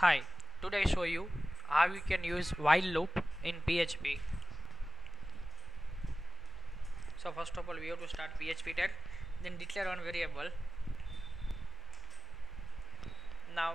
Hi, today I show you how you can use while loop in PHP. So first of all we have to start PHP tag then declare one variable. Now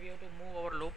we have to move our loop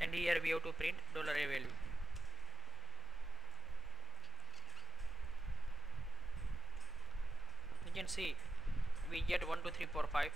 and here we have to print dollar $a value you can see we get 1 2 3 4 5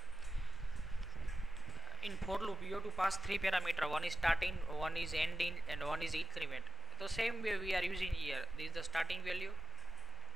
in for loop you have to pass three parameter one is starting one is ending and one is increment the same way we are using here this is the starting value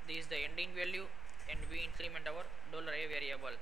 this is the ending value and we increment our dollar $a variable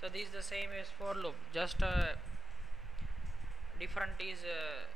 so this is the same as for loop just uh, different is uh,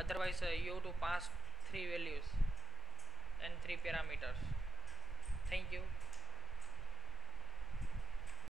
otherwise uh, you have to pass three values and three parameters. Thank you